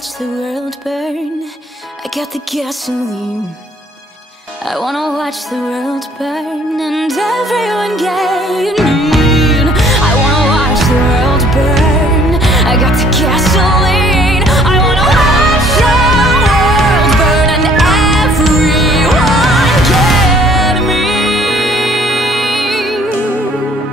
watch the world burn. I got the gasoline. I wanna watch the world burn and everyone get.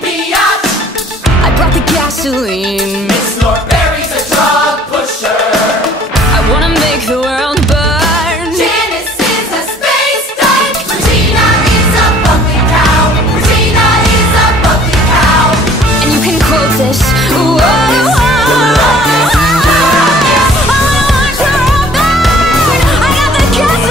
I brought the gasoline.